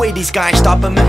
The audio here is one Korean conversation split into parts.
way these guys stopping me.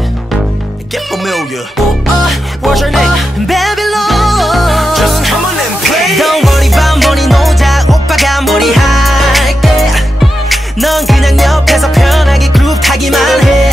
Get familiar. Oh, uh, What's your name? Babylon Just come on and play. Don't worry about money 노자 오빠가 머리 할게 넌 그냥 옆에서 편하게 그룹 타기만 해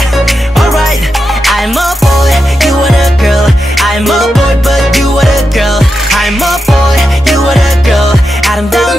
Alright I'm a boy, you are a girl I'm a boy but you are a girl I'm a boy, you are a girl 아름다운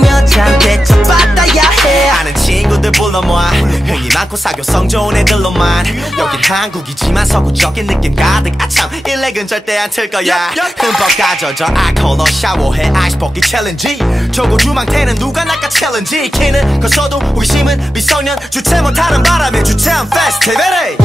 흥이 많고 사교성 좋은 애들로만. 여긴 한국이지만 서구적인 느낌 가득. 아참 일렉은 절대 안 틀 거야. 흠뻑 젖어 젖어 알코올로 샤워해 ice bucket challenge 저 고주망태는 누가 낚아 challenge 키는 커서도 호기심은 미성년. 주체 못하는 바람에 주최한 페스티벌에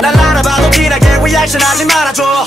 날 알아봐도 티나게 리액션 하지 말아줘.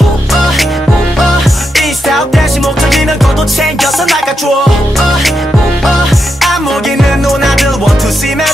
인스타 대신 목적이면 그것도 챙겨서 낚아줘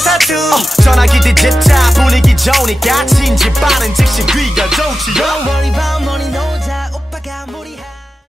my tattoo 전화기 디지타 분위기 좋으니까 진지 빠른 즉시 귀가 좋지 Don't worry about